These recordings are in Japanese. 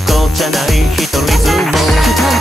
たこっちゃない一人相撲人っ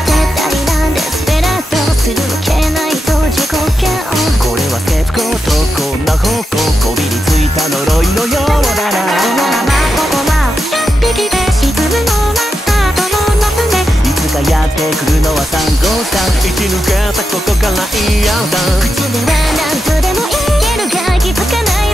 て大なんでスペラートするわけないと自己嫌悪。これはスケープコートこんな方向こびりついた呪いのようだな。このままここは100匹で沈むのなった後の夏でいつかやってくるのは3号さん生き抜けたことから嫌だ口では何とでも言えるが気づかない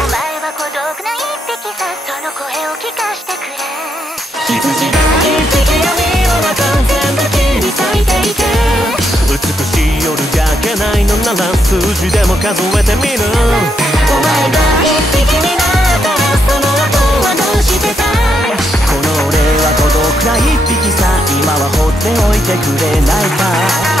ないのなら数字でも数えてみる。お前が一匹になったらその後はどうしてたいこの俺は孤独な一匹さ。今は放っておいてくれないか。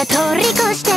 が通り越して